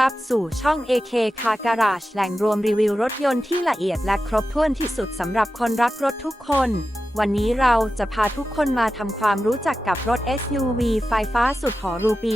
รับสู่ช่อง AK Car Garage แหล่งรวมรีวิวรถยนต์ที่ละเอียดและครบถ้วนที่สุดสำหรับคนรักรถทุกคน วันนี้เราจะพาทุกคนมาทำความรู้จักกับรถ SUV ไฟฟ้าสุดหอรูปี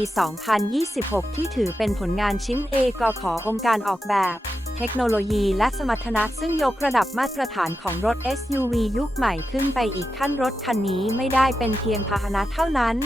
2026 ที่ถือเป็นผลงานชิ้นเอกขอองค์การออกแบบ เทคโนโลยีและสมรรถนะซึ่งยกระดับมาตรฐานของรถ SUV ยุคใหม่ขึ้นไปอีกขั้นรถคันนี้ไม่ได้เป็นเพียงพาหนะเท่านั้น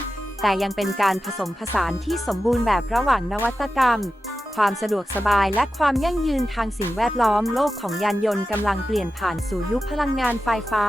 แต่ยังเป็นการผสมผสานที่สมบูรณ์แบบระหว่างนวัตกรรม ความสะดวกสบายและความยั่งยืนทางสิ่งแวดล้อมโลกของยานยนต์กำลังเปลี่ยนผ่านสู่ยุคพลังงานไฟฟ้า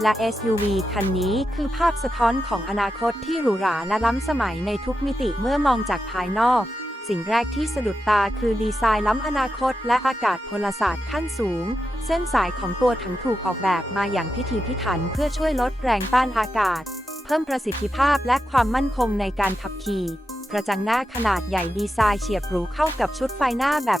และ SUV คันนี้คือภาพสะท้อนของอนาคตที่หรูหราและล้ำสมัยในทุกมิติเมื่อมองจากภายนอก สิ่งแรกที่สะดุดตาคือดีไซน์ล้ำอนาคต และอากาศพลศาสตร์ขั้นสูง เส้นสายของตัวถังถูกออกแบบมาอย่างพิถีพิถันเพื่อช่วยลดแรงต้านอากาศ เพิ่มประสิทธิภาพและความมั่นคงในการขับขี่ กระจังหน้าขนาดใหญ่ดีไซน์เฉียบหรูเข้ากับชุดไฟหน้าแบบ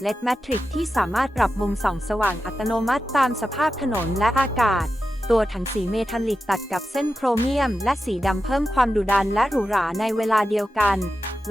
เลดแมทริกที่สามารถปรับมุมส่องสว่างอัตโนมัติตามสภาพถนนและอากาศ ตัวถังสีเมทัลลิกตัดกับเส้นโครเมียม และสีดำเพิ่มความดุดันและหรูหราในเวลาเดียวกัน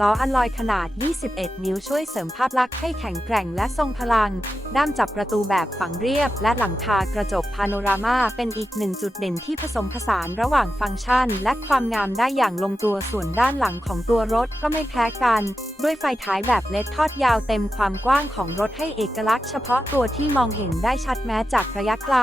ล้ออัลลอยขนาด 21 นิ้วช่วยเสริมภาพลักษณ์ให้แข็งแกร่งและทรงพลัง ด้ามจับประตูแบบฝังเรียบ และหลังคากระจกพาโนรามาเป็นอีกหนึ่งจุดเด่นที่ผสมผสานระหว่างฟังก์ชัน และความงามได้อย่างลงตัวส่วนด้านหลังของตัวรถก็ไม่แพ้กัน ด้วยไฟท้ายแบบเลดทอดยาวเต็มความกว้างของรถให้เอกลักษณ์เฉพาะตัวที่มองเห็นได้ชัดแม้จากระยะไกล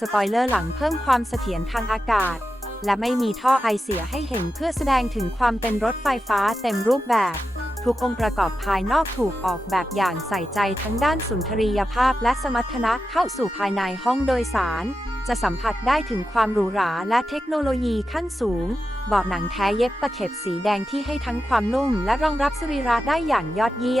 สปอยเลอร์หลังเพิ่มความเสถียรทางอากาศ และไม่มีท่อไอเสียให้เห็นเพื่อแสดงถึงความเป็นรถไฟฟ้าเต็มรูปแบบ ทุกองค์ประกอบภายนอกถูกออกแบบอย่างใส่ใจทั้งด้านสุนทรียภาพและสมรรถนะเข้าสู่ภายในห้องโดยสาร จะสัมผัสได้ถึงความหรูหราและเทคโนโลยีขั้นสูงเบาะหนังแท้เย็บตะเข็บสีแดงที่ให้ทั้งความนุ่มและรองรับสรีระได้อย่างยอดเยี่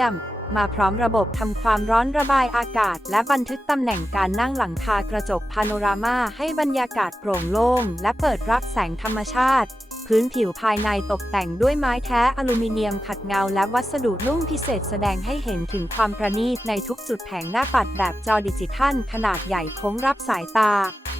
ยม มาพร้อมระบบทำความร้อนระบายอากาศ และบันทึกตำแหน่งการนั่งหลังคากระจกพาโนรามาให้บรรยากาศโปร่งโล่ง และเปิดรับแสงธรรมชาติ พื้นผิวภายในตกแต่งด้วยไม้แท้อลูมิเนียมขัดเงาและวัสดุนุ่มพิเศษแสดงให้เห็นถึงความประณีตในทุกจุดแผงหน้าปัดแบบจอดิจิทัลขนาดใหญ่โค้งรับสายตา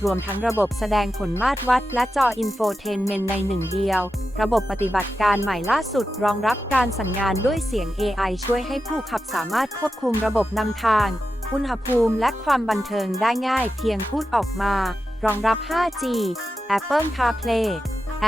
รวมทั้งระบบแสดงผลมาตรวัด และจออินโฟเทนเมนในหนึ่งเดียว ระบบปฏิบัติการใหม่ล่าสุดรองรับการสั่งงานด้วยเสียง AI ช่วยให้ผู้ขับสามารถควบคุมระบบนำทาง อุณหภูมิและความบันเทิงได้ง่ายเพียงพูดออกมา รองรับ 5G Apple CarPlay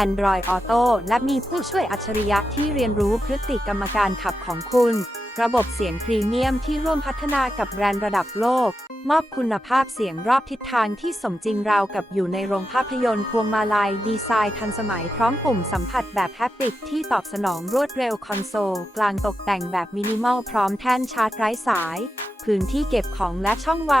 Android Auto และมีผู้ช่วยอัจฉริยะที่เรียนรู้พฤติกรรมการขับของคุณ ระบบเสียงพรีเมียมที่ร่วมพัฒนากับแบรนด์ระดับโลก มอบคุณภาพเสียงรอบทิศทางที่สมจริงราวกับอยู่ในโรงภาพยนตร์พวงมาลัยดีไซน์ทันสมัยพร้อมปุ่มสัมผัสแบบแฮปติกที่ตอบสนองรวดเร็วคอนโซล กลางตกแต่งแบบมินิมอลพร้อมแท่นชาร์จไร้สาย พื้นที่เก็บของและช่องวา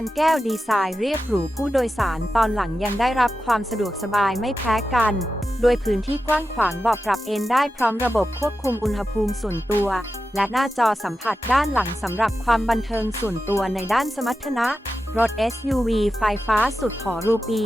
งแก้วดีไซน์เรียบหรูผู้โดยสารตอนหลังยังได้รับความสะดวกสบายไม่แพ้กัน โดยพื้นที่กว้างขวางเบาะปรับเอนได้พร้อมระบบควบคุมอุณหภูมิส่วนตัว และหน้าจอสัมผัสด้านหลังสำหรับความบันเทิงส่วนตัวในด้านสมรรถนะ รถ SUV ไฟฟ้าสุดหรูปี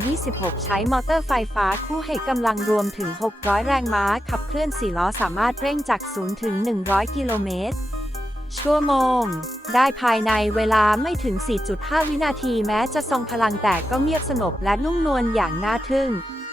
2026 ใช้มอเตอร์ไฟฟ้าคู่ให้กำลังรวมถึง 600 แรงม้า ขับเคลื่อน 4 ล้อสามารถเร่งจาก 0 ถึง 100 กิโลเมตรชั่วโมง ได้ภายในเวลาไม่ถึง 4.5 วินาทีแม้จะทรงพลังแต่ก็เงียบสงบและนุ่มนวลอย่างน่าทึ่ง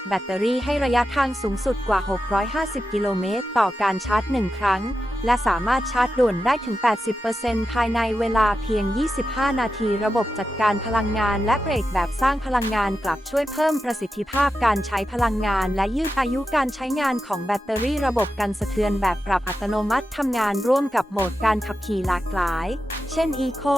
แบตเตอรี่ให้ระยะทางสูงสุดกว่า 650 กิโลเมตร ต่อการชาร์จ 1 ครั้ง และสามารถชาร์จด่วนได้ถึง 80%ภายในเวลาเพียง 25 นาที ระบบจัดการพลังงานและเบรกแบบสร้างพลังงานกลับช่วยเพิ่มประสิทธิภาพการใช้พลังงาน และยืดอายุการใช้งานของแบตเตอรี่ระบบกันสะเทือนแบบปรับอัตโนมัติทำงานร่วมกับโหมดการขับขี่หลากหลาย เช่น Eco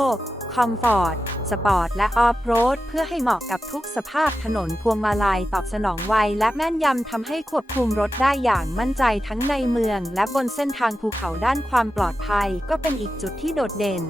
คอมฟอร์ต สปอร์ต และออฟโรด เพื่อให้เหมาะกับทุกสภาพถนนพวงมาลัยตอบสนองไว และแม่นยำทำให้ควบคุมรถได้อย่างมั่นใจทั้งในเมือง และบนเส้นทางภูเขาด้านความปลอดภัย ก็เป็นอีกจุดที่โดดเด่น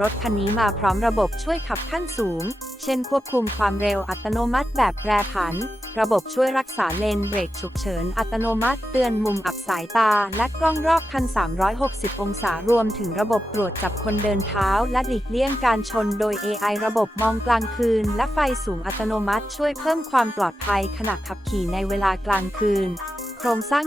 รถคันนี้มาพร้อมระบบช่วยขับขั้นสูง เช่นควบคุมความเร็วอัตโนมัติแบบแปรผัน ระบบช่วยรักษาเลนเบรกฉุกเฉินอัตโนมัติ เตือนมุมอับสายตา และกล้องรอบคัน 360 องศารวมถึงระบบตรวจจับคนเดินเท้า และหลีกเลี่ยงการชนโดย AI ระบบมองกลางคืน และไฟสูงอัตโนมัติ ช่วยเพิ่มความปลอดภัยขณะขับขี่ในเวลากลางคืนโครงสร้าง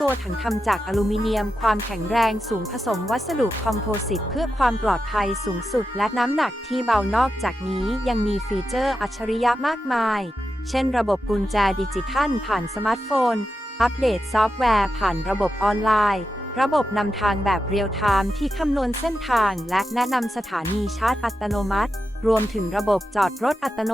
ตัวถังทำจากอลูมิเนียม ความแข็งแรงสูงผสมวัสดุคอมโพสิตเพื่อความปลอดภัยสูงสุด และน้ำหนักที่เบานอกจากนี้ยังมีฟีเจอร์อัจฉริยะมากมาย เช่นระบบกุญแจดิจิทัลผ่านสมาร์ทโฟน อัปเดตซอฟต์แวร์ผ่านระบบออนไลน์ ระบบนำทางแบบเรียลไทม์ที่คำนวณเส้นทาง และแนะนำสถานีชาร์จอัตโนมัติ รวมถึงระบบจอดรถอัตโน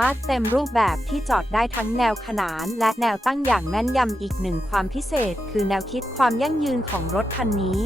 มัติเต็มรูปแบบที่จอดได้ทั้งแนวขนาน และแนวตั้งอย่างแม่นยำอีกหนึ่งความพิเศษ คือแนวคิดความยั่งยืนของรถคันนี้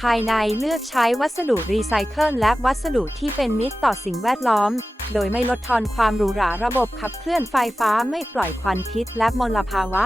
ภายในเลือกใช้วัสดุรีไซเคิลและวัสดุที่เป็นมิตรต่อสิ่งแวดล้อม โดยไม่ลดทอนความหรูหราระบบขับเคลื่อนไฟฟ้าไม่ปล่อยควันพิษและมลภาวะ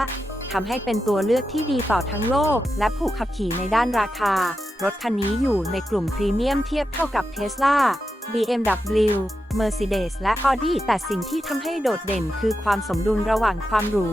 ทำให้เป็นตัวเลือกที่ดีต่อทั้งโลก และผู้ขับขี่ในด้านราคา รถคันนี้อยู่ในกลุ่มพรีเมียมเทียบเท่ากับ Tesla BMW Mercedes และ Audi แต่สิ่งที่ทำให้โดดเด่นคือความสมดุลระหว่างความหรู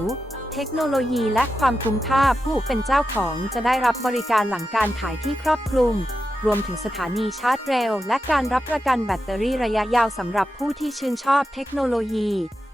เทคโนโลยีและความคุ้มค่าผู้เป็นเจ้าของจะได้รับบริการหลังการขายที่ครอบคลุม รวมถึงสถานีชาร์จเร็ว และการรับประกันแบตเตอรี่ระยะยาวสำหรับผู้ที่ชื่นชอบเทคโนโลยี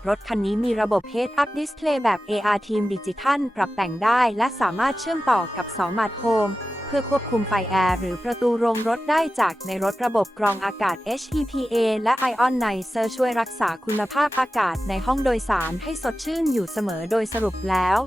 รถคันนี้มีระบบ Head-Up Display แบบ AR Team Digital ปรับแต่งได้ และสามารถเชื่อมต่อกับ2 Smart Home พื่อควบคุมไฟแอร์หรือประตูโรงรถได้จากในรถระบบกรองอากาศ HEPA และ Ionizer ช่วยรักษาคุณภาพอากาศในห้องโดยสารให้สดชื่นอยู่เสมอโดยสรุปแล้ว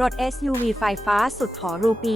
รถ SUV ไฟฟ้าสุดหรูปี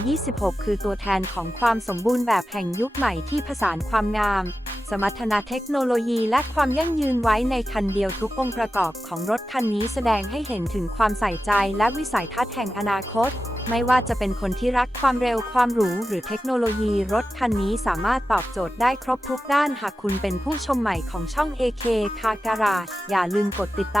2026 คือตัวแทนของความสมบูรณ์แบบแห่งยุคใหม่ที่ผสานความงาม สมรรถนะเทคโนโลยีและความยั่งยืนไว้ในคันเดียวทุกองค์ประกอบของรถคันนี้แสดงให้เห็นถึงความใส่ใจและวิสัยทัศน์แห่งอนาคต ไม่ว่าจะเป็นคนที่รักความเร็วความหรู หรือเทคโนโลยีรถคันนี้สามารถตอบโจทย์ได้ครบทุกด้านหากคุณเป็นผู้ชมใหม่ของช่อง AK Car Garage อย่าลืมกดติดต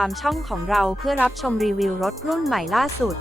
ามช่องของเราเพื่อรับชมรีวิวรถรุ่นใหม่ล่าสุด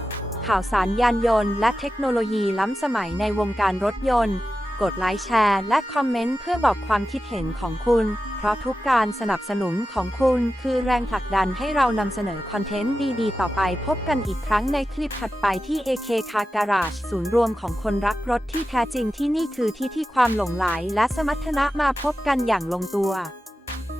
ข่าวสารยานยนต์ และเทคโนโลยีล้ำสมัยในวงการรถยนต์ กดไลค์แชร์และคอมเมนต์เพื่อบอกความคิดเห็นของคุณ เพราะทุกการสนับสนุนของคุณคือแรงผลักดันให้เรานำเสนอคอนเทนต์ดีๆ ต่อไปพบกันอีกครั้งในคลิปถัดไปที่ AK Car Garage ศูนย์รวมของคนรักรถที่แท้จริงที่นี่คือที่ที่ความหลงไหลและสมรรถนะมาพบกันอย่างลงตัว